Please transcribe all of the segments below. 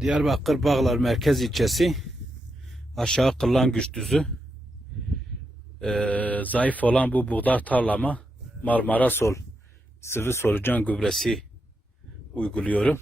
Diyarbakır Bağlar Merkez ilçesi aşağı Kırlan Güçtüzü Ee, zayıf olan bu buğday tarlama Marmara Sol sıvı solucan gübresi uyguluyorum.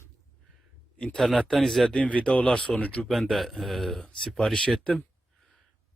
İnternetten izlediğim videolar sonucu ben de e, sipariş ettim.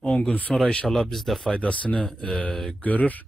10 gün sonra inşallah biz de faydasını e, görür.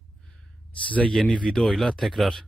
Size yeni videoyla tekrar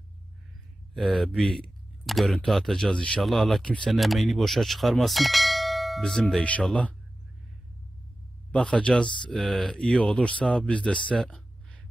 e, bir görüntü atacağız inşallah. Allah kimsenin emeğini boşa çıkarmasın. Bizim de inşallah. Bakacağız e, iyi olursa biz de size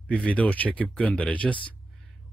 bir video çekip göndereceğiz.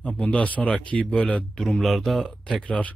Bundan sonraki böyle durumlarda tekrar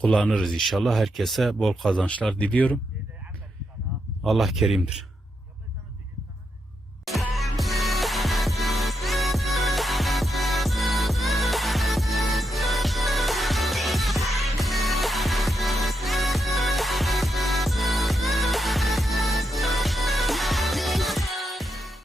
kullanırız inşallah. Herkese bol kazançlar diliyorum. Allah kerimdir.